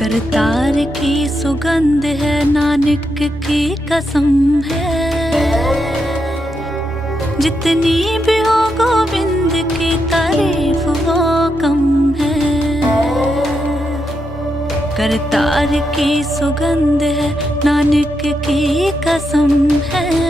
करतार की सुगंध है, नानक की कसम है। जितनी भी हो गोविंद की तारीफ़, वो कम है। करतार की सुगंध है, नानक की कसम है।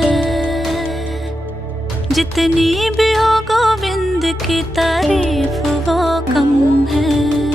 जितनी भी हो गोविंद की तारीफ़, वो कम है।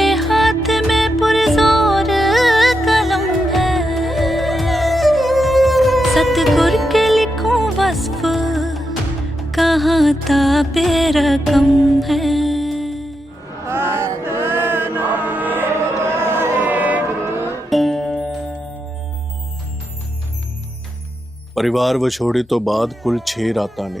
ਪਰਿਵਾਰ ਵਿਛੋੜੇ ਤੋਂ ਬਾਅਦ ਕੁੱਲ 6 ਰਾਤਾਂ ਨੇ।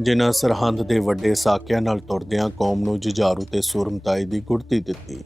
ਜਿਨ੍ਹਾਂ ਸਰਹੰਦ ਦੇ ਵੱਡੇ ਸਾਕਿਆਂ ਨਾਲ ਤੁਰਦਿਆਂ ਕੌਮ ਨੂੰ ਜੁਝਾਰੂ ਤੇ ਸੁਰਮਤਾਈ ਦੀ ਗੁੜਤੀ ਦਿੱਤੀ।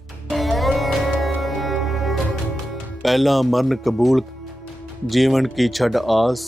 ਪਹਿਲਾ ਮਰਨ ਕਬੂਲ, ਜੀਵਨ ਕੀ ਛੱਡ ਆਸ,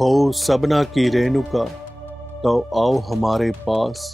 ਹੋ ਸਬਨਾ ਕੀ ਰੇਣੁਕਾ ਤੋ ਆਓ ਹਮਾਰੇ ਪਾਸ।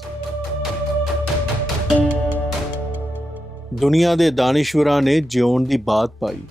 ਦੁਨੀਆ ਦੇ ਦਾਨਿਸ਼ਵਰਾਂ ਨੇ ਜਿਉਣ ਦੀ ਬਾਤ ਪਾਈ।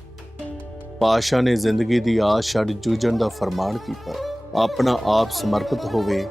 ਪਾਸ਼ਾ ਨੇ ਜ਼ਿੰਦਗੀ ਦੀ ਆਸ ਛੱਡ ਜੂਝਣ ਦਾ ਫਰਮਾਨ ਕੀਤਾ। ਆਪਣਾ ਆਪ ਸਮਰਪਿਤ ਹੋਵੇ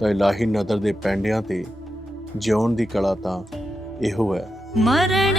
ਤਾਂ ਇਲਾਹੀ ਨਦਰ ਦੇ ਪੈਂਡਿਆਂ ਤੇ ਜਿਉਣ ਦੀ ਕਲਾ ਤਾਂ ਇਹੋ ਹੈ। ਮਰਨ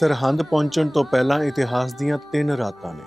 ਸਰਹੰਦ ਪਹੁੰਚਣ ਤੋਂ ਪਹਿਲਾਂ ਇਤਿਹਾਸ ਦੀਆਂ ਤਿੰਨ ਰਾਤਾਂ ਨੇ।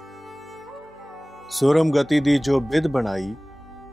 ਸੁਰਮ ਗਤੀ ਦੀ ਜੋ ਵਿਧ ਬਣਾਈ,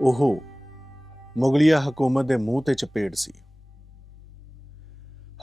ਉਹ ਮੁਗਲਿਆ ਹਕੂਮਤ ਦੇ ਮੂੰਹ ਤੇ ਚਪੇੜ ਸੀ।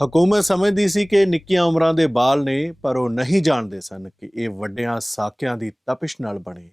ਹਕੂਮਤ ਸਮਝਦੀ ਸੀ ਕਿ ਨਿੱਕੀਆਂ ਉਮਰਾਂ ਦੇ ਬਾਲ ਨੇ, ਪਰ ਉਹ ਨਹੀਂ ਜਾਣਦੇ ਸਨ ਕਿ ਇਹ ਵੱਡਿਆਂ ਸਾਕਿਆਂ ਦੀ ਤਪਸ਼ ਨਾਲ ਬਣੇ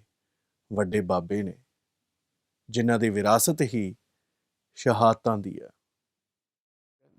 ਵੱਡੇ ਬਾਬੇ ਨੇ, ਜਿਨ੍ਹਾਂ ਦੀ ਵਿਰਾਸਤ ਹੀ ਸ਼ਹਾਦਤਾਂ ਦੀ ਹੈ।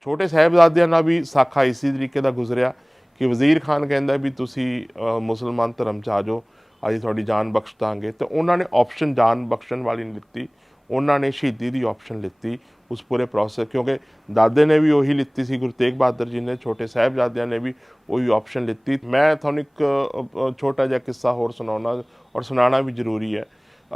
ਛੋਟੇ ਸਾਹਿਬਜ਼ਾਦਿਆਂ ਨਾਲ ਵੀ ਸਾਖਾ ਇਸੇ ਤਰੀਕੇ ਦਾ ਗੁਜ਼ਰਿਆ। ਕਿ ਵਜ਼ੀਰ ਖਾਨ ਕਹਿੰਦਾ ਵੀ ਤੁਸੀਂ ਮੁਸਲਮਾਨ ਧਰਮ ਚ ਆ ਜਾਓ, ਅਸੀਂ ਤੁਹਾਡੀ ਜਾਨ ਬਖਸ਼ ਦਾਂਗੇ। ਤੇ ਉਹਨਾਂ ਨੇ ਆਪਸ਼ਨ ਜਾਨ ਬਖਸ਼ਣ ਵਾਲੀ ਨਹੀਂ ਲਿੱਤੀ। ਉਹਨਾਂ ਨੇ ਸ਼ਹੀਦੀ ਦੀ ਆਪਸ਼ਨ ਲਿੱਤੀ ਉਸ ਪੂਰੇ ਪ੍ਰੋਸੈਸ ਕਿਉਂਕਿ ਦਾਦੇ ਨੇ ਵੀ ਉਹੀ ਲਿੱਤੀ ਸੀ, ਗੁਰੂ ਤੇਗ ਬਹਾਦਰ ਜੀ ਨੇ, ਛੋਟੇ ਸਾਹਿਬਜ਼ਾਦਿਆਂ ਨੇ ਵੀ ਉਹੀ ਆਪਸ਼ਨ ਲਿੱਤੀ। ਮੈਂ ਤੁਹਾਨੂੰ ਇੱਕ ਛੋਟਾ ਜਿਹਾ ਕਿੱਸਾ ਹੋਰ ਸੁਣਾਉਣਾ, ਔਰ ਸੁਣਾਉਣਾ ਵੀ ਜ਼ਰੂਰੀ ਹੈ।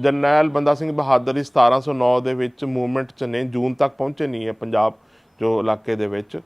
ਜਰਨੈਲ ਬੰਦਾ ਸਿੰਘ ਬਹਾਦਰ ਜੀ 1709 ਦੇ ਵਿੱਚ ਮੂਵਮੈਂਟ ਚ ਨੇ, ਜੂਨ ਤੱਕ ਪਹੁੰਚੇ ਨਹੀਂ ਹੈ ਪੰਜਾਬ ਜੋ ਇਲਾਕੇ ਦੇ ਵਿੱਚ।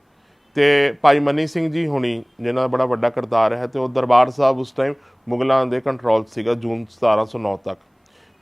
ਤੇ ਭਾਈ ਮਨੀ ਸਿੰਘ ਜੀ ਹੁਣੀ, ਜਿਨ੍ਹਾਂ ਦਾ ਬੜਾ ਵੱਡਾ ਕਿਰਦਾਰ ਹੈ, ਤੇ ਉਹ ਦਰਬਾਰ ਸਾਹਿਬ ਉਸ ਟਾਈਮ ਮੁਗਲਾਂ ਦੇ ਕੰਟਰੋਲ ਸੀਗਾ, ਜੂਨ 1709 ਤੱਕ।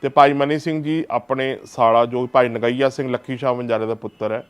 ਤੇ ਭਾਈ ਮਨੀ ਸਿੰਘ ਜੀ ਆਪਣੇ ਸਾਲਾ, ਜੋ ਭਾਈ ਨਗਈਆ ਸਿੰਘ ਲੱਖੀ ਸ਼ਾਹ ਵੰਜਾਰੇ ਦਾ ਪੁੱਤਰ ਹੈ,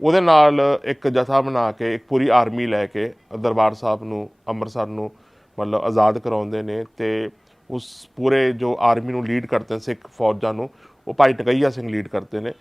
ਉਹਦੇ ਨਾਲ ਇੱਕ ਜਥਾ ਬਣਾ ਕੇ, ਇੱਕ ਪੂਰੀ ਆਰਮੀ ਲੈ ਕੇ ਦਰਬਾਰ ਸਾਹਿਬ ਨੂੰ, ਅੰਮ੍ਰਿਤਸਰ ਨੂੰ ਮਤਲਬ ਆਜ਼ਾਦ ਕਰਾਉਂਦੇ ਨੇ ਤੇ ਉਸ ਪੂਰੇ ਜੋ ਆਰਮੀ ਨੂੰ ਲੀਡ ਕਰਦੇ ਸਿੱਖ ਫੌਜਾਂ ਨੂੰ, ਉਹ ਭਾਈ ਟਕਈਆ ਸਿੰਘ ਲੀਡ ਕਰਦੇ ਨੇ।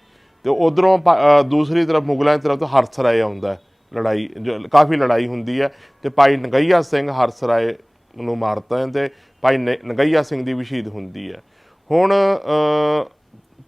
ਤੇ ਉਧਰੋਂ ਦੂਸਰੀ ਤਰਫ ਮੁਗਲਾਂ ਦੀ ਤਰਫ ਤੋਂ ਹਰਸਰਾਏ ਆਉਂਦਾ ਹੈ। ਲੜਾਈ, ਜੋ ਕਾਫੀ ਲੜਾਈ ਹੁੰਦੀ ਹੈ ਤੇ ਭਾਈ ਨਗਈਆ ਸਿੰਘ ਹਰਸਰਾਏ ਨੂੰ ਮਾਰਤਾ ਹੈ ਤੇ ਭਾਈ ਨ- ਨਗਈਆ ਸਿੰਘ ਦੀ ਵੀ ਸ਼ਹੀਦ ਹੁੰਦੀ ਹੈ। ਹੁਣ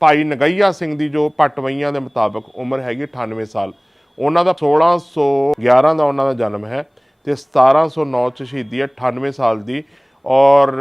ਭਾਈ ਨਗਈਆ ਸਿੰਘ ਦੀ ਜੋ ਪਟਵਈਆਂ ਦੇ ਮੁਤਾਬਕ ਉਮਰ ਹੈਗੀ 98 ਸਾਲ, ਉਹਨਾਂ ਦਾ 1611 ਦਾ ਉਹਨਾਂ ਦਾ ਜਨਮ ਹੈ ਤੇ 1709 ਚ ਸ਼ਹੀਦੀ ਹੈ 98 ਸਾਲ ਦੀ ਔਰ,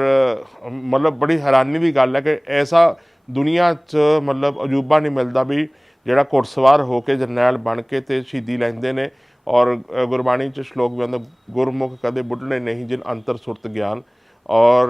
ਮਤਲਬ ਬੜੀ ਹੈਰਾਨੀ ਦੀ ਗੱਲ ਹੈ ਕਿ ਐਸਾ ਦੁਨੀਆ 'ਚ ਮਤਲਬ ਅਜੂਬਾ ਨਹੀਂ ਮਿਲਦਾ ਵੀ ਜਿਹੜਾ ਘੁੜਸਵਾਰ ਹੋ ਕੇ ਜਰਨੈਲ ਬਣ ਕੇ ਤੇ ਸ਼ਹੀਦੀ ਲੈਂਦੇ ਨੇ ਔਰ ਗੁਰਬਾਣੀ 'ਚ ਸ਼ਲੋਕ ਵੀ ਆਉਂਦਾ, ਗੁਰਮੁਖ ਕਦੇ ਬੁੱਢਣੇ ਨਹੀਂ ਜਿਨ ਅੰਤਰ ਸੁਰਤ ਗਿਆਨ। ਔਰ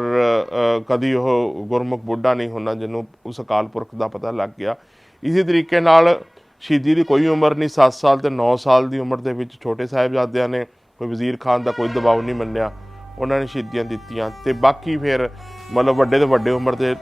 ਕਦੀ ਉਹ ਗੁਰਮੁਖ ਬੁੱਢਾ ਨਹੀਂ ਹੁੰਦਾ ਜਿਹਨੂੰ ਉਸ ਅਕਾਲ ਪੁਰਖ ਦਾ ਪਤਾ ਲੱਗ ਗਿਆ। ਇਸੇ ਤਰੀਕੇ ਨਾਲ ਸ਼ਹੀਦੀ ਦੀ ਕੋਈ ਉਮਰ ਨਹੀਂ 7 ਸਾਲ ਤੇ 9 ਸਾਲ ਦੀ ਉਮਰ ਦੇ ਵਿੱਚ ਛੋਟੇ ਸਾਹਿਬਜ਼ਾਦਿਆਂ ਨੇ ਕੋਈ ਵਜ਼ੀਰ ਖਾਨ ਦਾ ਕੋਈ ਦਬਾਅ ਨਹੀਂ ਮੰਨਿਆ। ਉਹਨਾਂ ਨੇ ਸ਼ਹੀਦੀਆਂ ਦਿੱਤੀਆਂ ਤੇ ਬਾਕੀ ਫਿਰ ਮਤਲਬ ਵੱਡੇ ਤੋਂ ਵੱਡੇ ਉਮਰ ਦੇ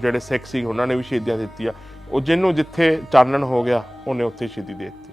ਜਿਹੜੇ ਸਿੱਖ ਸੀ, ਉਹਨਾਂ ਨੇ ਵੀ ਸ਼ਹੀਦੀਆਂ ਦਿੱਤੀਆਂ। ਉਹ ਜਿਹਨੂੰ ਜਿੱਥੇ ਚਾਨਣ ਹੋ ਗਿਆ, ਉਹਨੇ ਉੱਥੇ ਸ਼ਹੀਦੀ ਦੇ ਦਿੱਤੀ।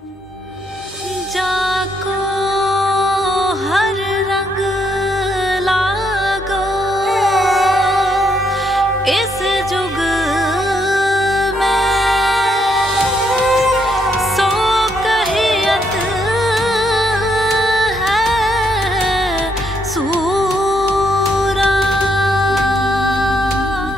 जाको ਇਸ ਜੁਗ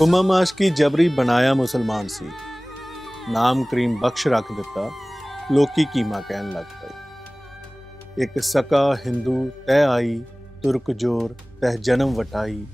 ਉਮਮ ਆਸ਼ਕੀ ਜਬਰੀ ਬਣਾਇਆ ਮੁਸਲਮਾਨ ਸੀ। ਨਾਮ ਕਰੀਮ ਬਖਸ਼ ਰੱਖ ਦਿੱਤਾ, ਲੋਕੀ ਕੀਮਾ ਕਹਿਣ ਲੱਗ ਪਏ। ਇੱਕ ਸਕਾ ਹਿੰਦੂ ਤੈ ਆਈ, ਤੁਰਕ ਜੋਰ ਤਹਿ ਜਨਮ ਵਟਾਈ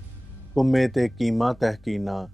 ਕੁੰਮੇ ਤੇ ਕੀਮਾ ਤਹਿਕੀਨਾ,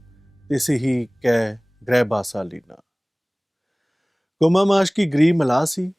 ਤਿਸ ਹੀ ਕੈ ਗ੍ਰਹਿ ਬਾਸਾ ਲੀਨਾ ਕੁਮਾ ਮਾਸ਼ ਕੀ ਗਰੀਬ ਮਲਾ ਸੀ,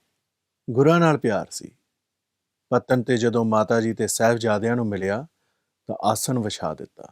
ਗੁਰਾਂ ਨਾਲ ਪਿਆਰ ਸੀ। ਪਤਨ ਤੇ ਜਦੋਂ ਮਾਤਾ ਜੀ ਤੇ ਸਾਹਿਬਜ਼ਾਦਿਆਂ ਨੂੰ ਮਿਲਿਆ, ਤਾਂ ਆਸਣ ਵਿਛਾ ਦਿੱਤਾ।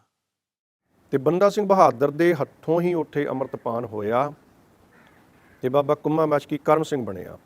ਤੇ ਬੰਦਾ ਸਿੰਘ ਬਹਾਦਰ ਦੇ ਹੱਥੋਂ ਹੀ ਉੱਥੇ ਅੰਮ੍ਰਿਤਪਾਨ ਹੋਇਆ ਤੇ ਬਾਬਾ ਕੁੰਮਾ ਮਾਸ਼ਕੀ ਕਰਮ ਸਿੰਘ ਬਣਿਆ।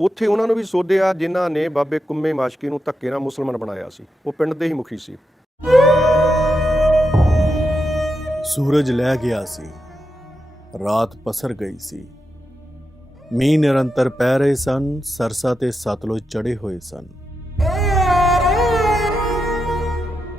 ਉੱਥੇ ਉਹਨਾਂ ਨੂੰ ਵੀ ਸੋਧਿਆ ਜਿਨ੍ਹਾਂ ਨੇ ਬਾਬੇ ਕੁੰਮੇ ਮਾਸ਼ਕੀ ਨੂੰ ਧੱਕੇ ਨਾਲ ਮੁਸਲਮਾਨ ਬਣਾਇਆ ਸੀ। ਉਹ ਪਿੰਡ ਦੇ ਹੀ ਮੁਖੀ ਸੀ। ਸੂਰਜ ਲੈ ਗਿਆ ਸੀ। ਰਾਤ ਪਸਰ ਗਈ ਸੀ। ਮੀਂਹ ਨਿਰੰਤਰ ਪੈ ਰਹੇ ਸਨ, ਸਰਸਾ ਤੇ ਸਤਲੁਜ ਚੜੇ ਹੋਏ ਸਨ।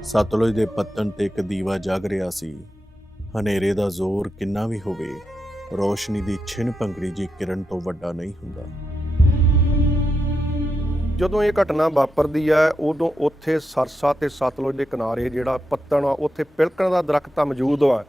ਸਤਲੁਜ ਦੇ ਪੱਤਣ ਤੇ ਇੱਕ ਦੀਵਾ ਜਗ ਰਿਹਾ ਸੀ। ਹਨੇਰੇ ਦਾ ਜ਼ੋਰ ਕਿੰਨਾ ਵੀ ਹੋਵੇ, ਰੋਸ਼ਨੀ ਦੀ ਛਿਨ ਭੰਗੜੀ ਜੀ ਕਿਰਨ ਤੋਂ ਵੱਡਾ ਨਹੀਂ ਹੁੰਦਾ। ਜਦੋਂ ਇਹ ਘਟਨਾ ਵਾਪਰਦੀ ਹੈ, ਉਦੋਂ ਉੱਥੇ ਸਰਸਾ ਤੇ ਸਤਲੁਜ ਦੇ ਕਿਨਾਰੇ ਜਿਹੜਾ ਪੱਤਣ ਆ, ਉੱਥੇ ਪਿਲਕਣ ਦਾ ਦਰਖਤ ਤਾਂ ਮੌਜੂਦ ਆ।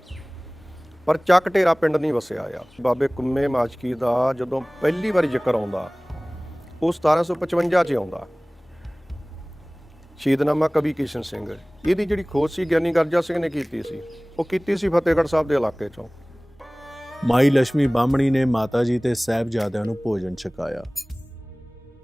ਪਰ ਚੱਕ ਢੇਰਾ ਪਿੰਡ ਨਹੀਂ ਵਸਿਆ ਆ। ਬਾਬੇ ਕੁੰਮੇ ਮਾਜਕੀ ਦਾ ਜਦੋਂ ਪਹਿਲੀ ਵਾਰੀ ਜ਼ਿਕਰ ਆਉਂਦਾ, ਉਹ 1755 ਚ ਆਉਂਦਾ। ਸ਼ਹੀਦਨਾਮਾ ਕਵੀ ਕਿਸ਼ਨ ਸਿੰਘ, ਇਹਦੀ ਜਿਹੜੀ ਖੋਜ ਸੀ, ਗਿਆਨੀ ਗਰਜਾ ਸਿੰਘ ਨੇ ਕੀਤੀ ਸੀ। ਉਹ ਕੀਤੀ ਸੀ ਫਤਿਹਗੜ੍ਹ ਸਾਹਿਬ ਦੇ ਇਲਾਕੇ ਚੋਂ। ਮਾਈ ਲక్ష్ਮੀ ਬਾਹਮਣੀ ਨੇ ਮਾਤਾ ਜੀ ਤੇ ਸਾਹਿਬਜ਼ਾਦਿਆਂ ਨੂੰ ਭੋਜਨ ਛਕਾਇਆ।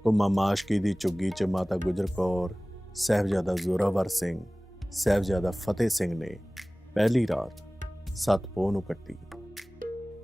ਕੁਮਾ ਮਾਸ਼ਕੀ ਦੀ ਝੁੱਗੀ 'ਚ ਮਾਤਾ ਗੁਜਰ ਕੌਰ, ਸਾਹਿਬਜ਼ਾਦਾ ਜ਼ੋਰਾਵਰ ਸਿੰਘ, ਸਾਹਿਬਜ਼ਾਦਾ ਫਤਿਹ ਸਿੰਘ ਨੇ ਪਹਿਲੀ ਰਾਤ ਸਤਪੋਹ ਨੂੰ ਕੱਟੀ।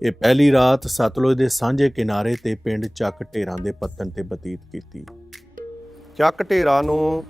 ਇਹ ਪਹਿਲੀ ਰਾਤ ਸਤਲੁਜ ਦੇ ਸਾਂਝੇ ਕਿਨਾਰੇ ਤੇ ਪਿੰਡ ਚੱਕ ਢੇਰਾਂ ਦੇ ਪੱਤਨ ਤੇ ਬਤੀਤ ਕੀਤੀ। ਚੱਕ ਢੇਰਾ ਨੂੰ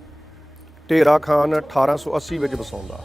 ਢੇਰਾ ਖਾਨ 1880 ਵਿੱਚ ਵਸਾਉਂਦਾ।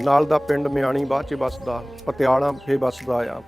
ਨਾਲ ਦਾ ਪਿੰਡ ਮਿਆਣੀ ਬਾਅਦ ਚ ਵਸਦਾ, ਪਟਿਆਲਾ ਫੇ ਵਸਦਾ ਆ,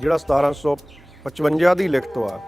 ਜਿਹੜਾ 1755 ਦੀ ਲਿਖਤ ਆ।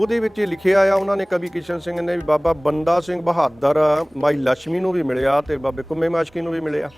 ਉਹਦੇ ਵਿੱਚ ਇਹ ਲਿਖਿਆ ਆ, ਉਹਨਾਂ ਨੇ ਕਵੀ ਕਿਸ਼ਨ ਸਿੰਘ ਨੇ ਵੀ ਬਾਬਾ ਬੰਦਾ ਸਿੰਘ ਬਹਾਦਰ, ਮਾਈ ਲక్ష్ਮੀ ਨੂੰ ਵੀ ਮਿਲਿਆ ਤੇ ਬਾਬੇ ਕੁੰਮੇ ਮਾਸ਼ਕੀ ਨੂੰ ਵੀ ਮਿਲਿਆ।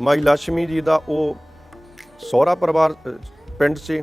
ਮਾਈ ਲక్ష్ਮੀ ਜੀ ਦਾ ਉਹ ਸਹੁਰਾ ਪਰਿਵਾਰ ਪਿੰਡ ਸੀ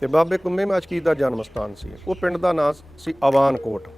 ਤੇ ਬਾਬੇ ਕੁੰਮੇ ਮਾਸ਼ਕੀ ਦਾ ਜਨਮ ਸਥਾਨ ਸੀ। ਉਹ ਪਿੰਡ ਦਾ ਨਾਮ ਸੀ ਆਵਾਨਕੋਟ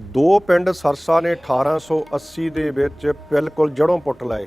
ਦੋ ਪਿੰਡ ਸਰਸਾ ਨੇ 1880 ਦੇ ਵਿੱਚ ਬਿਲਕੁਲ ਜੜੋਂ ਪੁੱਟ ਲਏ।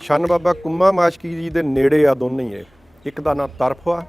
ਛੰਨ ਬਾਬਾ ਕੁੰਮਾ ਮਾਸ਼ਕੀ ਜੀ ਦੇ ਨੇੜੇ ਆ ਦੋਨੇ ਹੀ ਇੱਕ ਦਾ ਨਾਮ ਤਰਫਾ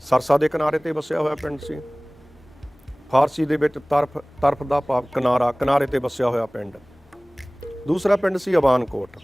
ਸਰਸਾ ਦੇ ਕਿਨਾਰੇ ਤੇ ਵਸਿਆ ਹੋਇਆ ਪਿੰਡ ਸੀ। ਫਾਰਸੀ ਦੇ ਵਿੱਚ ਤਰਫ ਤਰਫ ਦਾ ਭਾਵ ਕਿਨਾਰਾ, ਕਿਨਾਰੇ ਤੇ ਵਸਿਆ ਹੋਇਆ ਪਿੰਡ। ਦੂਸਰਾ ਪਿੰਡ ਸੀ ਅਵਾਨਕੋਟ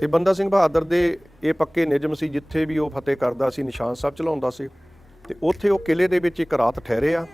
ਤੇ ਬੰਦਾ ਸਿੰਘ ਬਹਾਦਰ ਦੇ ਇਹ ਪੱਕੇ ਨਿਯਮ ਸੀ, ਜਿੱਥੇ ਵੀ ਉਹ ਫਤਿਹ ਕਰਦਾ ਸੀ, ਨਿਸ਼ਾਨ ਸਾਹਿਬ ਚਲਾਉਂਦਾ ਸੀ। ਤੇ ਉੱਥੇ ਉਹ ਕਿਲੇ ਦੇ ਵਿੱਚ ਇੱਕ ਰਾਤ ਠਹਿਰਿਆ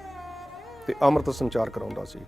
ਤੇ ਅੰਮ੍ਰਿਤ ਸੰਚਾਰ ਕਰਾਉਂਦਾ ਸੀ।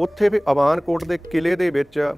ਉੱਥੇ ਵੀ ਅਵਾਨਕੋਟ ਦੇ ਕਿਲੇ ਦੇ ਵਿੱਚ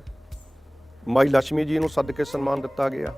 ਮਾਈ ਲక్ష్ਮੀ ਜੀ ਨੂੰ ਸੱਦ ਕੇ ਸਨਮਾਨ ਦਿੱਤਾ ਗਿਆ।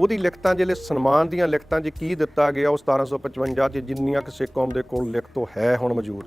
ਉਹਦੀ ਲਿਖਤਾਂ ਜਿਹੜੇ ਸਨਮਾਨ ਦੀਆਂ ਲਿਖਤਾਂ 'ਚ ਕੀ ਦਿੱਤਾ ਗਿਆ ਉਹ 1755 'ਚ ਜਿੰਨੀਆਂ ਕਿ ਸਿੱਖ ਕੌਮ ਦੇ ਕੋਲ ਲਿਖਤ ਉਹ ਹੈ ਹੁਣ ਮੌਜੂਦ।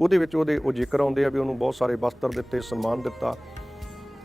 ਉਹਦੇ ਵਿੱਚ ਉਹਦੇ ਉਹ ਜ਼ਿਕਰ ਆਉਂਦੇ ਆ ਵੀ ਉਹਨੂੰ ਬਹੁਤ ਸਾਰੇ ਵਸਤਰ ਦਿੱਤੇ, ਸਨਮਾਨ ਦਿੱਤਾ।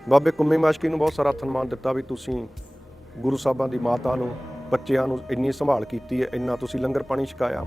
ਬਾਬੇ ਕੁੰਮੇ ਮਾਸ਼ਕੀ ਨੂੰ ਬਹੁਤ ਸਾਰਾ ਸਨਮਾਨ ਦਿੱਤਾ ਵੀ ਤੁਸੀਂ ਗੁਰੂ ਸਾਹਿਬਾਂ ਦੀ ਮਾਤਾ ਨੂੰ, ਬੱਚਿਆਂ ਨੂੰ ਇੰਨੀ ਸੰਭਾਲ ਕੀਤੀ ਹੈ, ਇੰਨਾ ਤੁਸੀਂ ਲੰਗਰ ਪਾਣੀ ਛਕਾਇਆ।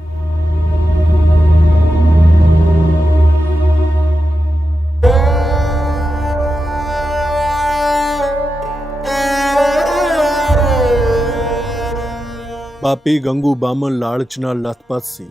ਪਾਪੀ ਗੰਗੂ ਬਾਮਨ ਲਾਲਚ ਨਾਲ ਲਥਪਥ ਸੀ।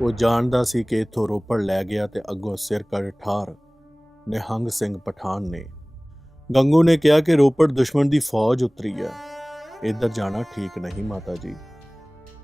ਉਹ ਜਾਣਦਾ ਸੀ ਕਿ ਇਥੋਂ ਰੋਪੜ ਲੈ ਗਿਆ ਤੇ ਅੱਗੋਂ ਸਿਰ ਕਰ ਠਾਰ ਨਿਹੰਗ ਸਿੰਘ ਪਠਾਨ ਨੇ। ਗੰਗੂ ਨੇ ਕਿਹਾ ਕਿ ਰੋਪੜ ਦੁਸ਼ਮਣ ਦੀ ਫੌਜ ਉਤਰੀ ਹੈ ਇੱਧਰ ਜਾਣਾ ਠੀਕ ਨਹੀਂ ਮਾਤਾ ਜੀ।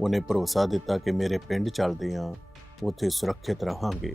ਉਹਨੇ ਭਰੋਸਾ ਦਿੱਤਾ ਕਿ ਮੇਰੇ ਪਿੰਡ ਚੱਲਦੇ ਆ, ਉੱਥੇ ਸੁਰੱਖਿਅਤ ਰਹਾਂਗੇ।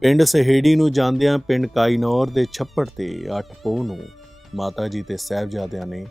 ਪਿੰਡ ਸਹੇੜੀ ਨੂੰ ਜਾਂਦਿਆਂ ਪਿੰਡ ਕਾਇਨੌਰ ਦੇ ਛੱਪੜ ਤੇ 8 ਪੋਹ ਨੂੰ ਮਾਤਾ ਜੀ ਤੇ ਸਾਹਿਬਜ਼ਾਦਿਆਂ ਨੇ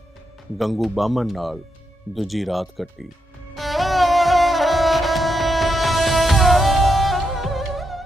ਗੰਗੂ ਬਾਮਨ ਨਾਲ ਦੂਜੀ ਰਾਤ ਕੱਟੀ।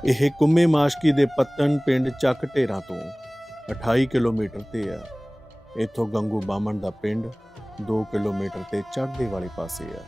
ਇਹ ਕੁੰਮੇ ਮਾਸ਼ਕੀ ਦੇ ਪੱਤਨ ਪਿੰਡ ਚੱਕ ਢੇਰਾਂ ਤੋਂ 28 ਕਿਲੋਮੀਟਰ ਤੇ ਆ। ਇੱਥੋਂ ਗੰਗੂ ਬਾਮਣ ਦਾ ਪਿੰਡ 2 ਕਿਲੋਮੀਟਰ ਤੇ ਚੜ੍ਹਦੇ ਵਾਲੇ ਪਾਸੇ ਆ।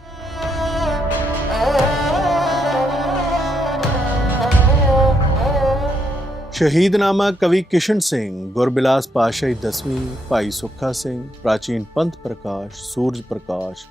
ਸ਼ਹੀਦਨਾਮਾ ਕਵੀ ਕਿਸ਼ਨ ਸਿੰਘ, ਗੁਰਬਿਲਾਸ ਪਾਸ਼ਾਹੀ ਦਸਵੀਂ, ਭਾਈ ਸੁੱਖਾ ਸਿੰਘ, ਪ੍ਰਾਚੀਨ ਪੰਥ ਪ੍ਰਕਾਸ਼, ਸੂਰਜ ਪ੍ਰਕਾਸ਼,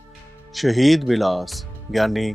ਸ਼ਹੀਦ ਬਿਲਾਸ, ਗਿਆਨੀ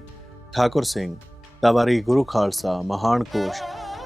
ਠਾਕੁਰ ਸਿੰਘ। ਤਾਵਾਰੀ ਗੁਰੂ ਖਾਲਸਾ ਮਹਾਨ ਕੋਸ਼।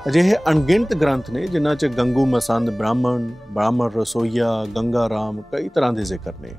ਅਜਿਹੇ ਅਣਗਿਣਤ ਗ੍ਰੰਥ ਨੇ, ਜਿਨ੍ਹਾਂ 'ਚ ਗੰਗੂ ਮਸੰਦ ਬ੍ਰਾਹਮਣ ਬ੍ਰਾਹਮਣ ਰਸੋਈਆ, ਗੰਗਾ ਰਾਮ ਕਈ ਤਰ੍ਹਾਂ ਦੇ ਜ਼ਿਕਰ ਨੇ।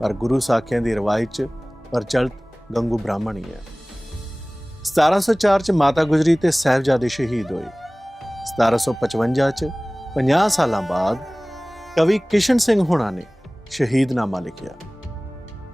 ਪਰ ਗੁਰੂ ਸਾਖਿਆਂ ਦੀ ਰਵਾਇਤ 'ਚ ਪ੍ਰਚਲਿਤ ਗੰਗੂ ਬ੍ਰਾਹਮਣ ਹੀ ਹੈ। 1704 'ਚ ਮਾਤਾ ਗੁਜਰੀ ਤੇ ਸਾਹਿਬਜ਼ਾਦੇ ਸ਼ਹੀਦ ਹੋਏ। 1755 'ਚ 50 ਸਾਲਾਂ ਬਾਅਦ ਕਵੀ ਕਿਸ਼ਨ ਸਿੰਘ ਹੁਣਾ ਨੇ ਸ਼ਹੀਦਨਾਮਾ ਲਿਖਿਆ।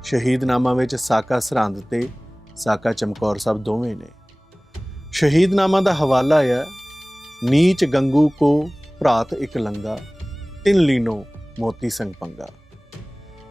ਸ਼ਹੀਦਨਾਮਾ ਵਿੱਚ ਸਾਕਾ ਸਰਹੰਦ ਤੇ ਸਾਕਾ ਚਮਕੌਰ ਸਾਹਿਬ ਦੋਵੇਂ ਨੇ। ਸ਼ਹੀਦਨਾਮਾ ਦਾ ਹਵਾਲਾ ਹੈ, ਨੀਚ ਗੰਗੂ ਕੋ ਭਰਾਤ ਇੱਕ ਲੰਗਾ, ਤਿੰਨ ਲੀਨੋ ਮੋਤੀ ਸੰਗ ਪੰਗਾ।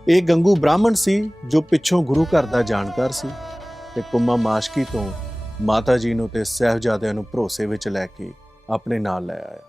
ਇਹ ਗੰਗੂ ਬ੍ਰਾਹਮਣ ਸੀ, ਜੋ ਪਿੱਛੋਂ ਗੁਰੂ ਘਰ ਦਾ ਜਾਣਕਾਰ ਸੀ ਤੇ ਕੁੰਮਾ ਮਾਸ਼ਕੀ ਤੋਂ ਮਾਤਾ ਜੀ ਨੂੰ ਤੇ ਸਹਿਬਜ਼ਾਦਿਆਂ ਨੂੰ ਭਰੋਸੇ ਵਿੱਚ ਲੈ ਕੇ ਆਪਣੇ ਨਾਲ ਲੈ ਆਇਆ।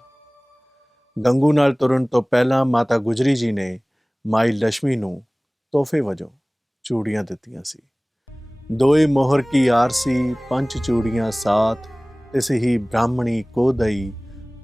ਗੰਗੂ ਨਾਲ ਤੁਰਨ ਤੋਂ ਪਹਿਲਾਂ ਮਾਤਾ ਗੁਜਰੀ ਜੀ ਨੇ ਮਾਈ ਲక్ష్ਮੀ ਨੂੰ ਤੋਹਫੇ ਵਜੋਂ ਚੂੜੀਆਂ ਦਿੱਤੀਆਂ ਸੀ। ਦੋਏ ਮੋਹਰ ਕੀ ਆਰਸੀ, ਪੰਜ ਚੂੜੀਆਂ ਸਾਥ ਤਿਸ ਹੀ ਬ੍ਰਾਹਮਣੀ ਕੋ ਦਈ,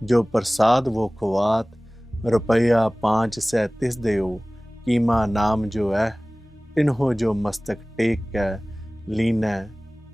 ਜੋ ਪ੍ਰਸਾਦ ਵੋ ਖਵਾਤ, ਰੁਪਇਆ ਪਾਂਚ ਸੈ ਤਿਸ ਦਿਓ, ਕੀਮਾ ਨਾਮ ਜੋ ਹੈ ਤਿਨਹੋ ਜੋ ਮਸਤਕ ਟੇਕ ਕੈ, ਲੀਨੈ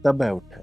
ਤਬੈ ਉਠੈ।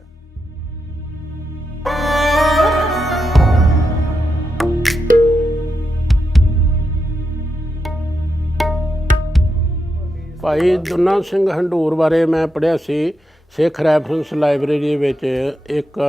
ਭਾਈ ਦੁਨਾ ਸਿੰਘ ਹੰਡੂਰ ਬਾਰੇ ਮੈਂ ਪੜ੍ਹਿਆ ਸੀ। ਸਿੱਖ ਰੈਫਰੈਂਸ ਲਾਇਬ੍ਰੇਰੀ ਵਿੱਚ ਇੱਕ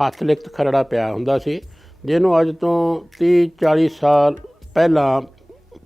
ਹੱਥ ਲਿਖਤ ਖਰੜਾ ਪਿਆ ਹੁੰਦਾ ਸੀ, ਜਿਹਨੂੰ ਅੱਜ ਤੋਂ 30 40 ਸਾਲ ਪਹਿਲਾਂ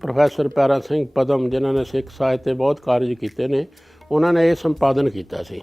ਪ੍ਰੋਫੈਸਰ ਪੈਰਾ ਸਿੰਘ ਪਦਮ, ਜਿਨ੍ਹਾਂ ਨੇ ਸਿੱਖ ਸਾਹਿਤ ਤੇ ਬਹੁਤ ਕਾਰਜ ਕੀਤੇ ਨੇ, ਉਹਨਾਂ ਨੇ ਇਹ ਸੰਪਾਦਨ ਕੀਤਾ ਸੀ।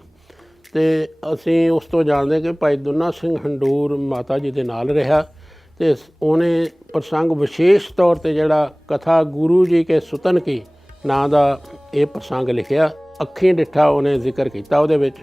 ਤੇ ਅਸੀਂ ਉਸ ਤੋਂ ਜਾਣਦੇ ਕਿ ਭਾਈ ਦੁਨਾ ਸਿੰਘ ਹੰਡੂਰ ਮਾਤਾ ਜੀ ਦੇ ਨਾਲ ਰਿਹਾ ਤੇ ਉਹਨੇ ਪ੍ਰਸੰਗ ਵਿਸ਼ੇਸ਼ ਤੌਰ ਤੇ ਜਿਹੜਾ ਕਥਾ ਗੁਰੂ ਜੀ ਕੇ ਸੁਤਨ ਕੀ ਨਾਂ ਦਾ ਇਹ ਪ੍ਰਸੰਗ ਲਿਖਿਆ, ਅੱਖੀਂ ਡਿੱਠਾ ਉਹਨੇ ਜ਼ਿਕਰ ਕੀਤਾ ਉਹਦੇ ਵਿੱਚ।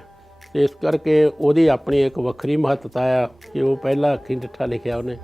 ਇਸ ਕਰਕੇ ਉਹਦੀ ਆਪਣੀ ਇੱਕ ਵੱਖਰੀ ਮਹੱਤਤਾ ਆ ਕਿ ਉਹ ਪਹਿਲਾ ਅੱਖੀਂ ਡਿੱਠਾ ਲਿਖਿਆ ਉਹਨੇ।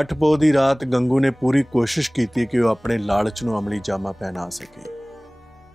ਅੱਠ ਪੋ ਦੀ ਰਾਤ ਗੰਗੂ ਨੇ ਪੂਰੀ ਕੋਸ਼ਿਸ਼ ਕੀਤੀ ਕਿ ਉਹ ਆਪਣੇ ਲਾਲਚ ਨੂੰ ਅਮਲੀ ਜਾਮਾ ਪਹਿਨਾ ਸਕੇ।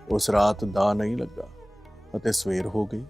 ਉਸ ਰਾਤ ਦਾ ਨਹੀਂ ਲੱਗਾ ਅਤੇ ਸਵੇਰ ਹੋ ਗਈ।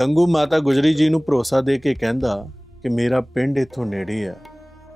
ਗੰਗੂ ਮਾਤਾ ਗੁਜਰੀ ਜੀ ਨੂੰ ਭਰੋਸਾ ਦੇ ਕੇ ਕਹਿੰਦਾ ਕਿ ਮੇਰਾ ਪਿੰਡ ਇੱਥੋਂ ਨੇੜੇ ਹੈ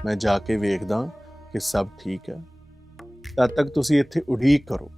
ਮੈਂ ਜਾ ਕੇ ਵੇਖਦਾ ਕਿ ਸਭ ਠੀਕ ਹੈ। ਤਦ ਤੱਕ ਤੁਸੀਂ ਇੱਥੇ ਉਡੀਕ ਕਰੋ।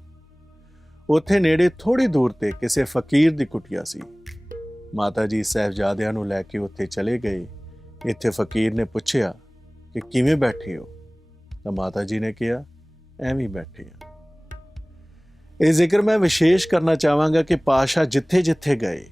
ਉੱਥੇ ਨੇੜੇ ਥੋੜੀ ਦੂਰ ਤੇ ਕਿਸੇ ਫਕੀਰ ਦੀ ਕੁਟਿਆ ਸੀ। ਮਾਤਾ ਜੀ ਸਹਿਬਜ਼ਾਦਿਆਂ ਨੂੰ ਲੈ ਕੇ ਉੱਥੇ ਚਲੇ ਗਏ। ਇੱਥੇ ਫਕੀਰ ਨੇ ਪੁੱਛਿਆ ਕਿ ਕਿਵੇਂ ਬੈਠੇ ਹੋ? ਤਾਂ ਮਾਤਾ ਜੀ ਨੇ ਕਿਹਾ, ਐਵੇਂ ਬੈਠੇ ਆ ਇਹ ਜ਼ਿਕਰ ਮੈਂ ਵਿਸ਼ੇਸ਼ ਕਰਨਾ ਚਾਹਾਂਗਾ ਕਿ ਪਾਸ਼ਾ ਜਿੱਥੇ-ਜਿੱਥੇ ਗਏ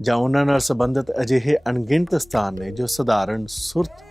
ਜਾਂ ਉਹਨਾਂ ਨਾਲ ਸੰਬੰਧਿਤ ਅਜਿਹੇ ਅਣਗਿਣਤ ਸਥਾਨ ਨੇ ਜੋ ਸਧਾਰਨ ਸੁਰਤ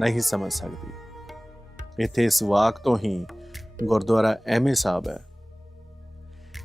ਨਹੀਂ ਸਮਝ ਸਕਦੀ। ਇੱਥੇ ਇਸ ਵਾਕ ਤੋਂ ਹੀ ਗੁਰਦੁਆਰਾ ਐਮਏ ਸਾਹਿਬ ਹੈ।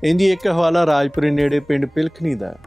ਇੰਦੀ ਇੱਕ ਹਵਾਲਾ ਰਾਜਪੁਰੀ ਨੇੜੇ ਪਿੰਡ ਪਿਲਖਣੀ ਦਾ ਹੈ।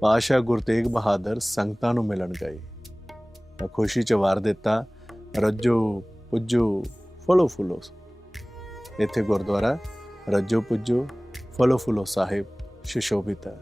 ਪਾਸ਼ਾ ਗੁਰਤੇਗ ਬਹਾਦਰ ਸੰਗਤਾਂ ਨੂੰ ਮਿਲਣ ਗਏ। ਤਾਂ ਖੁਸ਼ੀ ਚ ਵਾਰ ਦਿੱਤਾ, ਰੱਜੋ, ਪੁੱਜੋ, ਫਲੋ ਫੁਲੋ। ਇੱਥੇ ਗੁਰਦੁਆਰਾ, ਰੱਜੋ, ਪੁੱਜੋ, ਫਲੋ ਫੁਲੋ ਸਾਹਿਬ ਸ਼ਿਸ਼ੋਭਿਤ ਹੈ।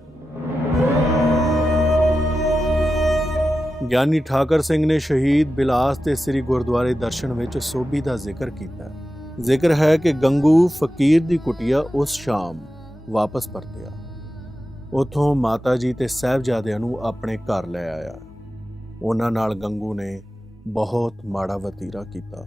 ਗਿਆਨੀ ਠਾਕਰ ਸਿੰਘ ਨੇ ਸ਼ਹੀਦ ਬਿਲਾਸ ਤੇ ਸ੍ਰੀ ਗੁਰਦੁਆਰੇ ਦਰਸ਼ਨ ਵਿੱਚ ਸੋਭੀ ਦਾ ਜ਼ਿਕਰ ਕੀਤਾ। ਜ਼ਿਕਰ ਹੈ ਕਿ ਗੰਗੂ ਫਕੀਰ ਦੀ ਕੁਟਿਆ ਉਸ ਸ਼ਾਮ ਵਾਪਸ ਪਰਤਿਆ। ਉਥੋਂ ਮਾਤਾ ਜੀ ਤੇ ਸਹਿਬਜ਼ਾਦਿਆਂ ਨੂੰ ਆਪਣੇ ਘਰ ਲੈ ਆਇਆ। ਉਹਨਾਂ ਨਾਲ ਗੰਗੂ ਨੇ ਬਹੁਤ ਮਾੜਾ ਵਤੀਰਾ ਕੀਤਾ।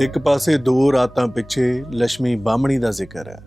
ਇੱਕ ਪਾਸੇ ਦੋ ਰਾਤਾਂ ਪਿੱਛੇ ਲక్ష్ਮੀ ਬਾਹਮਣੀ ਦਾ ਜ਼ਿਕਰ ਹੈ,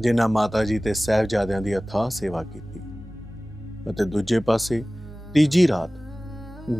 ਜਿਨ੍ਹਾਂ ਮਾਤਾ ਜੀ ਤੇ ਸਹਿਬਜ਼ਾਦਿਆਂ ਦੀ ਅਥਾਹ ਸੇਵਾ ਕੀਤੀ। ਅਤੇ ਦੂਜੇ ਪਾਸੇ ਤੀਜੀ ਰਾਤ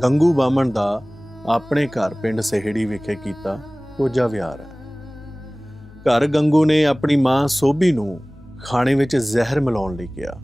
ਗੰਗੂ ਬਾਹਮਣ ਦਾ ਆਪਣੇ ਘਰ ਪਿੰਡ ਸਹਿੜੀ ਵਿਖੇ ਕੀਤਾ ਕੋਜਾ ਵਿਹਾਰ ਹੈ। ਘਰ ਗੰਗੂ ਨੇ ਆਪਣੀ ਮਾਂ ਸੋਭੀ ਨੂੰ ਖਾਣੇ ਵਿੱਚ ਜ਼ਹਿਰ ਮਿਲਾਉਣ ਲਈ ਕਿਹਾ।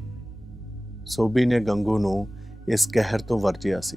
ਸੋਭੀ ਨੇ ਗੰਗੂ ਨੂੰ ਇਸ ਕਹਿਰ ਤੋਂ ਵਰਜਿਆ ਸੀ।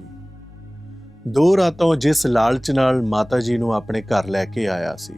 ਦੋ ਰਾਤੋਂ ਜਿਸ ਲਾਲਚ ਨਾਲ ਮਾਤਾ ਜੀ ਨੂੰ ਆਪਣੇ ਘਰ ਲੈ ਕੇ ਆਇਆ ਸੀ,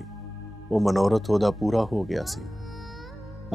ਉਹ ਮਨੋਰਥ ਉਹਦਾ ਪੂਰਾ ਹੋ ਗਿਆ ਸੀ।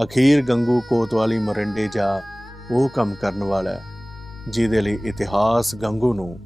ਅਖੀਰ ਗੰਗੂ ਕੋਤਵਾਲੀ ਮਰਿੰਡੇ ਜਾ ਉਹ ਕੰਮ ਕਰਨ ਵਾਲਾ ਹੈ, ਜਿਹਦੇ ਲਈ ਇਤਿਹਾਸ ਗੰਗੂ ਨੂੰ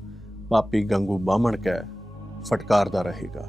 ਪਾਪੀ ਗੰਗੂ ਬਾਹਮਣ ਕਹਿ ਫਟਕਾਰਦਾ ਰਹੇਗਾ।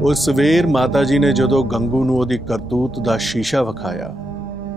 ਉਸ ਸਵੇਰ ਮਾਤਾ ਜੀ ਨੇ ਜਦੋਂ ਗੰਗੂ ਨੂੰ ਉਹਦੀ ਕਰਤੂਤ ਦਾ ਸ਼ੀਸ਼ਾ ਵਿਖਾਇਆ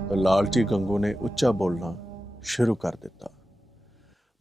ਤਾਂ ਲਾਲਚੀ ਗੰਗੂ ਨੇ ਉੱਚਾ ਬੋਲਣਾ ਸ਼ੁਰੂ ਕਰ ਦਿੱਤਾ।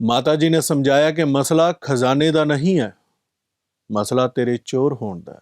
ਮਾਤਾ ਜੀ ਨੇ ਸਮਝਾਇਆ ਕਿ ਮਸਲਾ ਖਜ਼ਾਨੇ ਦਾ ਨਹੀਂ ਹੈ ਮਸਲਾ ਤੇਰੇ ਚੋਰ ਹੋਣ ਦਾ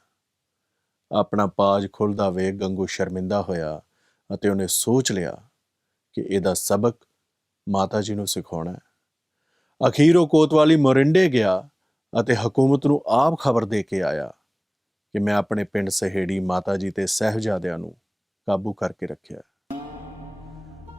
ਆਪਣਾ ਪਾਜ ਖੁੱਲਦਾ ਵੇਖ ਗੰਗੂ ਸ਼ਰਮਿੰਦਾ ਹੋਇਆ ਅਤੇ ਉਹਨੇ ਸੋਚ ਲਿਆ ਕਿ ਇਹਦਾ ਸਬਕ ਮਾਤਾ ਜੀ ਨੂੰ ਸਿਖਾਉਣਾ ਹੈ। ਅਖੀਰ ਉਹ ਕੋਤਵਾਲੀ ਮੋਰਿੰਡੇ ਗਿਆ ਅਤੇ ਹਕੂਮਤ ਨੂੰ ਆਪ ਖਬਰ ਦੇ ਕੇ ਆਇਆ ਕਿ ਮੈਂ ਆਪਣੇ ਪਿੰਡ ਸਹੇੜੀ ਮਾਤਾ ਜੀ ਤੇ ਸਹਿਬਜ਼ਾਦਿਆਂ ਨੂੰ ਕਾਬੂ ਕਰਕੇ ਰੱਖਿਆ।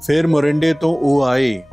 ਫਿਰ ਮੋਰਿੰਡੇ ਤੋਂ ਉਹ ਆਏ।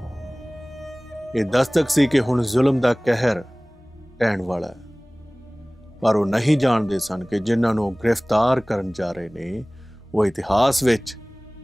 ਇਹ ਦਸਤਕ ਸੀ ਕਿ ਹੁਣ ਜ਼ੁਲਮ ਦਾ ਕਹਿਰ ਟਹਿਣ ਵਾਲਾ ਪਰ ਉਹ ਨਹੀਂ ਜਾਣਦੇ ਸਨ ਕਿ ਜਿਨ੍ਹਾਂ ਨੂੰ ਗ੍ਰਿਫਤਾਰ ਕਰਨ ਜਾ ਰਹੇ ਨੇ, ਉਹ ਇਤਿਹਾਸ ਵਿੱਚ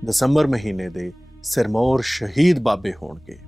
ਦਸੰਬਰ ਮਹੀਨੇ ਦੇ ਸਿਰਮੌਰ ਸ਼ਹੀਦ ਬਾਬੇ ਹੋਣਗੇ।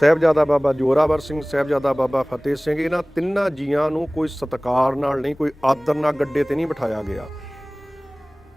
ਸਾਹਿਬਜ਼ਾਦਾ ਬਾਬਾ ਜੋਰਾਵਰ ਸਿੰਘ, ਸਾਹਿਬਜ਼ਾਦਾ ਬਾਬਾ ਫਤਿਹ ਸਿੰਘ, ਇਹਨਾਂ ਤਿੰਨਾਂ ਜੀਆਂ ਨੂੰ ਕੋਈ ਸਤਕਾਰ ਨਾਲ ਨਹੀਂ, ਕੋਈ ਆਦਰ ਨਾਲ ਗੱਡੇ ਤੇ ਨਹੀਂ ਬਿਠਾਇਆ ਗਿਆ।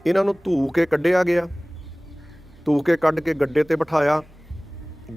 ਇਹਨਾਂ ਨੂੰ ਧੂ ਕੇ ਕੱਢਿਆ ਗਿਆ। ਧੂ ਕੇ ਕੱਢ ਕੇ ਗੱਡੇ ਤੇ ਬਿਠਾਇਆ।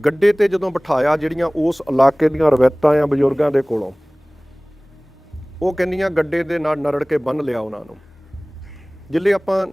ਗੱਡੇ ਤੇ ਜਦੋਂ ਬਿਠਾਇਆ, ਜਿਹੜੀਆਂ ਉਸ ਇਲਾਕੇ ਦੀਆਂ ਰਵਾਇਤਾਂ ਆ ਬਜ਼ੁਰਗਾਂ ਦੇ ਕੋਲੋਂ ਉਹ ਕਹਿੰਦੀਆਂ ਗੱਡੇ ਦੇ ਨਾਲ ਨਰੜ ਕੇ ਬੰਨ ਲਿਆ ਉਹਨਾਂ ਨੂੰ। ਜਿੱਲੇ ਆਪਾਂ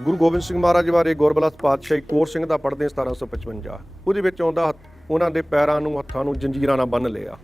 ਗੁਰੂ ਗੋਬਿੰਦ ਸਿੰਘ ਮਹਾਰਾਜ ਬਾਰੇ ਗੁਰਬਲਾਸ ਪਾਤਸ਼ਾਹੀ ਕੋਰ ਸਿੰਘ ਦਾ ਪੜ੍ਹਦੇ 1755 ਉਹਦੇ ਵਿੱਚ ਆਉਂਦਾ ਉਹਨਾਂ ਦੇ ਪੈਰਾਂ ਨੂੰ ਹੱਥਾਂ ਨੂੰ ਜੰਜੀਰਾਂ ਨਾਲ ਬੰਨ ਲਿਆ।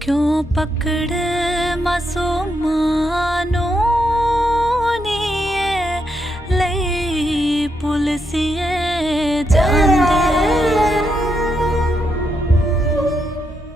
ਕਿਉਂ ਪਕੜ ਮਾਸੂਮਾਨੋਂ ਨੀਏ ਲਈ ਪੁਲਸੀਏ ਜਾਂਦੇ?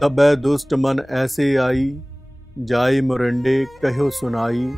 ਤਬੈ ਦੁਸ਼ਟ ਮਨ ਐਸੇ ਆਈ ਜਾਏ ਮੁਰੰਡੇ ਕਹਿਓ ਸੁਨਾਈ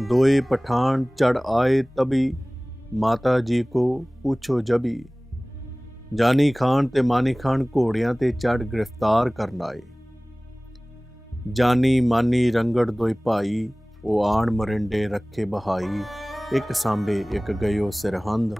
ਦੋਏ ਪਠਾਨ ਚੜ ਆਏ ਤਬੀ, ਮਾਤਾ ਜੀ ਕੋ ਪੁੱਛੋ ਜਬੀ। ਜਾਨੀ ਖਾਨ ਤੇ ਮਾਨੀ ਖਾਨ ਘੋੜਿਆਂ ਤੇ ਚੜ ਗ੍ਰਿਫਤਾਰ ਕਰਨ ਆਏ। ਜਾਨੀ ਮਾਨੀ ਰੰਗੜ ਦੋਈ ਭਾਈ, ਉਹ ਆਣ ਮਰਿੰਡੇ ਰੱਖੇ ਬਹਾਈ, ਇੱਕ ਸਾਂਬੇ ਇੱਕ ਗਇਓ ਸਿਰਹੰਦ,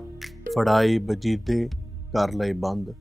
ਫੜਾਈ ਬਜੀਦੇ ਕਰ ਲਈ ਬੰਦ।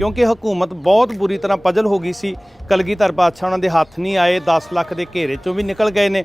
ਕਿਉਂਕਿ ਹਕੂਮਤ ਬਹੁਤ ਬੁਰੀ ਤਰ੍ਹਾਂ ਪਜਲ ਹੋ ਗਈ ਸੀ। ਕਲਗੀਧਰ ਪਾਤਸ਼ਾਹ ਉਹਨਾਂ ਦੇ ਹੱਥ ਨਹੀਂ ਆਏ 10 ਲੱਖ ਦੇ ਘੇਰੇ ਚੋਂ ਵੀ ਨਿਕਲ ਗਏ ਨੇ।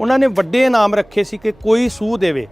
ਉਹਨਾਂ ਨੇ ਵੱਡੇ ਇਨਾਮ ਰੱਖੇ ਸੀ ਕਿ ਕੋਈ ਸੂਹ ਦੇਵੇ।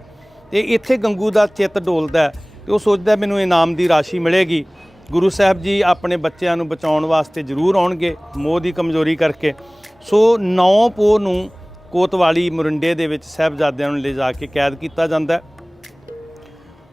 ਤੇ ਇੱਥੇ ਗੰਗੂ ਦਾ ਚਿੱਤ ਡੋਲਦਾ ਹੈ ਤੇ ਉਹ ਸੋਚਦਾ ਮੈਨੂੰ ਇਨਾਮ ਦੀ ਰਾਸ਼ੀ ਮਿਲੇਗੀ। ਗੁਰੂ ਸਾਹਿਬ ਜੀ ਆਪਣੇ ਬੱਚਿਆਂ ਨੂੰ ਬਚਾਉਣ ਵਾਸਤੇ ਜ਼ਰੂਰ ਆਉਣਗੇ, ਮੋਹ ਦੀ ਕਮਜ਼ੋਰੀ ਕਰਕੇ। ਸੋ 9 ਪੋ ਨੂੰ ਕੋਤਵਾਲੀ ਮੁਰਿੰਡੇ ਦੇ ਵਿੱਚ ਸਾਹਿਬਜ਼ਾਦਿਆਂ ਨੂੰ ਲਿਜਾ ਕੇ ਕੈਦ ਕੀਤਾ ਜਾਂਦਾ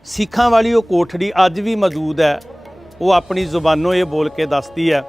ਸਿੱਖਾਂ ਵਾਲੀ ਉਹ ਕੋਠੜੀ ਅੱਜ ਵੀ ਮੌਜੂਦ ਹੈ। ਉਹ ਆਪਣੀ ਜ਼ੁਬਾਨੋਂ ਇਹ ਬੋਲ ਕੇ ਦੱਸਦੀ ਹੈ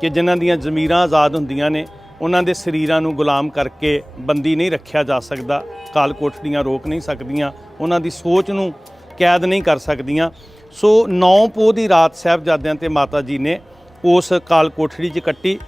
ਕਿ ਜਿਨ੍ਹਾਂ ਦੀਆਂ ਜ਼ਮੀਰਾਂ ਆਜ਼ਾਦ ਹੁੰਦੀਆਂ ਨੇ, ਉਹਨਾਂ ਦੇ ਸਰੀਰਾਂ ਨੂੰ ਗੁਲਾਮ ਕਰਕੇ ਬੰਦੀ ਨਹੀਂ ਰੱਖਿਆ ਜਾ ਸਕਦਾ, ਕਾਲ ਕੋਠੜੀਆਂ ਰੋਕ ਨਹੀਂ ਸਕਦੀਆਂ, ਉਹਨਾਂ ਦੀ ਸੋਚ ਨੂੰ ਕੈਦ ਨਹੀਂ ਕਰ ਸਕਦੀਆਂ। ਸੋ 9 ਪੋਹ ਦੀ ਰਾਤ ਸਾਹਿਬਜ਼ਾਦਿਆਂ ਤੇ ਮਾਤਾ ਜੀ ਨੇ ਉਸ ਕਾਲ ਕੋਠੜੀ 'ਚ ਕੱਟੀ।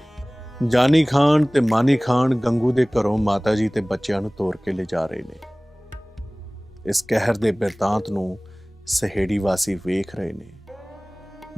ਜਾਨੀ ਖਾਨ ਤੇ ਮਾਨੀ ਖਾਨ ਗੰਗੂ ਦੇ ਘਰੋਂ ਮਾਤਾ ਜੀ ਤੇ ਬੱਚਿਆਂ ਨੂੰ ਤੋਰ ਕੇ ਲਿਜਾ ਰਹੇ ਨੇ। ਇਸ ਕਹਿਰ ਦੇ ਬਿਰਤਾਂਤ ਨੂੰ ਸਹੇੜੀ ਵਾਸੀ ਵੇਖ ਰਹੇ ਨੇ।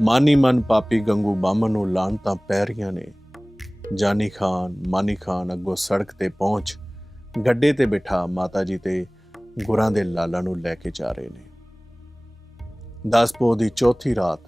ਮਾਨੀ ਮਨ ਪਾਪੀ ਗੰਗੂ ਬਾਮਨ ਨੂੰ ਲਾਂਤਾਂ ਪੈ ਰਹੀਆਂ ਨੇ। ਜਾਨੀ ਖਾਨ, ਮਾਨੀ ਖਾਨ ਅੱਗੋਂ ਸੜਕ ਤੇ ਪਹੁੰਚ, ਗੱਡੇ ਤੇ ਬਿਠਾ ਮਾਤਾ ਜੀ ਤੇ ਗੁਰਾਂ ਦੇ ਲਾਲਾਂ ਨੂੰ ਲੈ ਕੇ ਜਾ ਰਹੇ ਨੇ। ਦਸਪੋ ਦੀ ਚੌਥੀ ਰਾਤ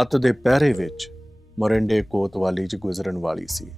ਅੱਤ ਦੇ ਪਹਿਰੇ ਵਿੱਚ ਮੋਰਿੰਡੇ ਕੋਤਵਾਲੀ 'ਚ ਗੁਜ਼ਰਨ ਵਾਲੀ ਸੀ।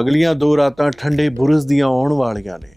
ਅਗਲੀਆਂ ਦੋ ਰਾਤਾਂ ਠੰਡੇ ਬੁਰਜ਼ ਦੀਆਂ ਆਉਣ ਵਾਲੀਆਂ ਨੇ।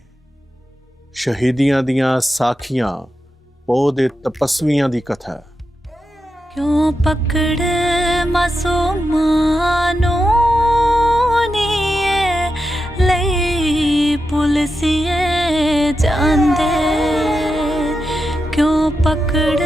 ਸ਼ਹੀਦੀਆਂ ਦੀਆਂ ਸਾਖੀਆਂ, ਪੋਹ ਦੇ ਤਪਸਵੀਆਂ ਦੀ ਕਥਾ। ਕਿਉਂ ਪਕੜ ਮਾਸੂਮਾਂ ਨੂੰ ਨੀਏ? ਲਈ ਪੁਲਸੀਏ ਜਾਂਦੇ। ਕਿਉਂ ਪਕੜ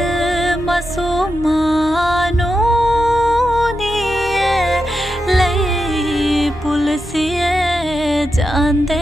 ਮਾਸੂਮਾਂ ਨੂੰ ਨੀਏ? ਲਈ ਪੁਲਸੀਏ ਜਾਂਦੇ।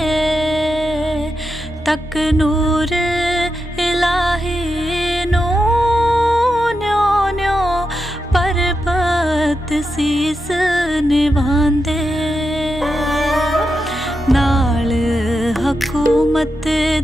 ਤੱਕ ਨੂਰ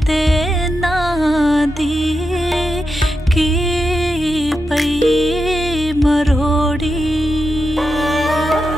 ਹਕੂਮਤ ਦੇ ਨਾਂ ਦੀ ਕੀ ਪਈ ਮਰੋੜੀ?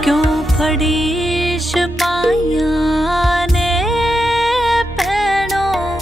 ਕਿਉਂ ਫੜੀ ਸਿਪਾਹੀਆਂ ਨੇ ਪੈਣੋ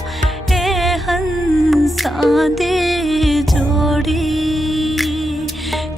ਇਹ ਹੰਸਾਂ ਦੀ ਜੋੜੀ?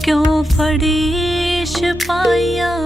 ਕਿਉਂ ਫੜੀ ਸਿਪਾਹੀਆਂ